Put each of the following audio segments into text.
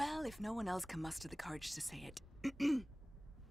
Well, if no one else can muster the courage to say it.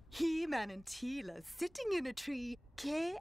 He-Man and Teela sitting in a tree. K-I-S-S-I-N-G.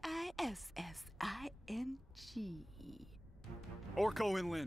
Orko and Lyn,